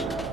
you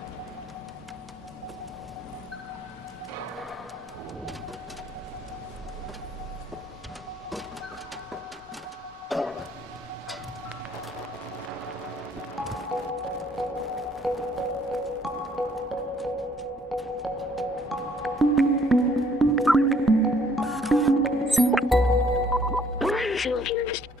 Additional gear.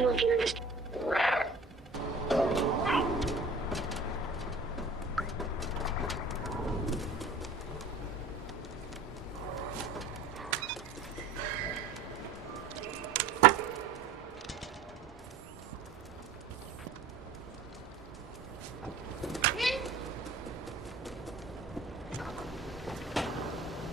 children.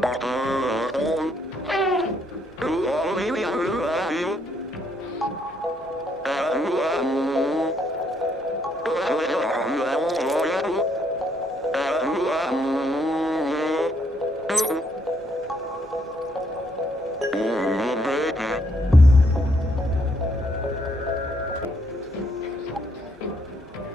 Bye.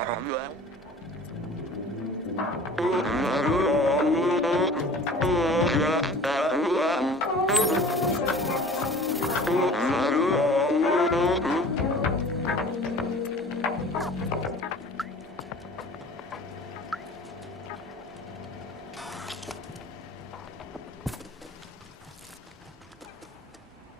Oh,